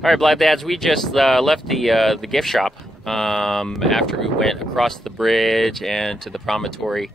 All right, Blab Dads, we just uh, left the uh, the gift shop um, after we went across the bridge and to the promontory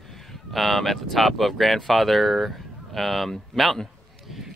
um, at the top of Grandfather um, Mountain.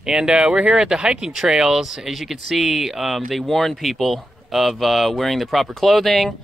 And uh, we're here at the hiking trails. As you can see, um, they warn people of uh, wearing the proper clothing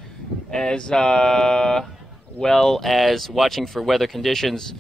as uh, well as watching for weather conditions.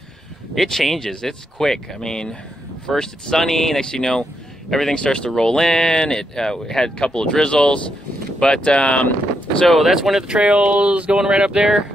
It changes, it's quick. I mean, first it's sunny, next you know, everything starts to roll in. It uh, had a couple of drizzles, but um, so that's one of the trails going right up there.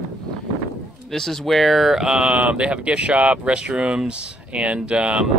This is where um, they have a gift shop, restrooms, and um,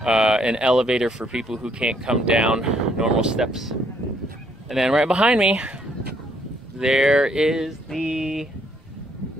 uh, an elevator for people who can't come down normal steps. And then right behind me, there is the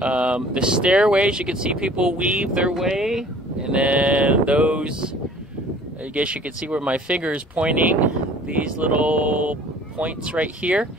um, the stairways. You can see people weave their way, and then those I guess you can see where my finger is pointing. These little points right here.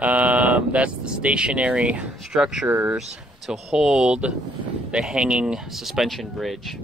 Um, that's the stationary structures to hold the hanging suspension bridge.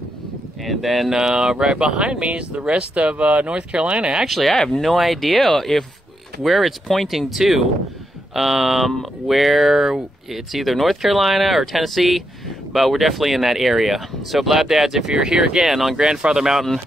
And then uh, right behind me is the rest of uh, North Carolina. Actually, I have no idea if where it's pointing to, um, where it's either North Carolina or Tennessee, but we're definitely in that area. So, Blab Dads, if you're here again on Grandfather Mountain,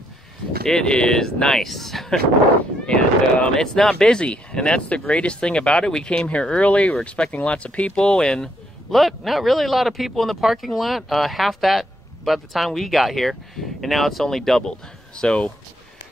it is nice. and um, it's not busy. And that's the greatest thing about it. We came here early. We're expecting lots of people. And look, not really a lot of people in the parking lot. Uh, half that by the time we got here. And now it's only doubled. So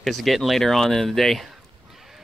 it's getting later on in the day.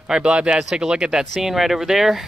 All right, Blab Dads, take a look at that scene right over there.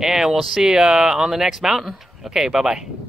And we'll see uh, on the next mountain. Okay, bye-bye.